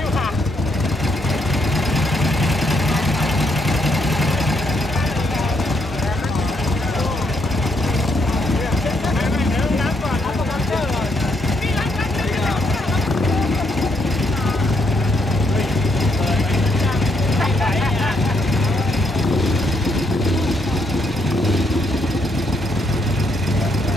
ด้วยค่ะ